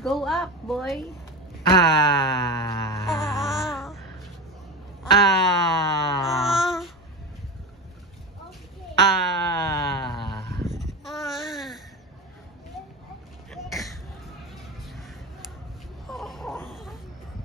Go up, boy. Ah. Ah. Ah. Ah. ah.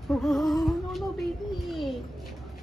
Oh, no, no, baby.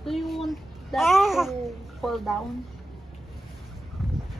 Do you want that ah. to fall down?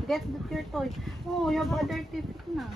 Get the, your toy. Oh, you have other teeth na.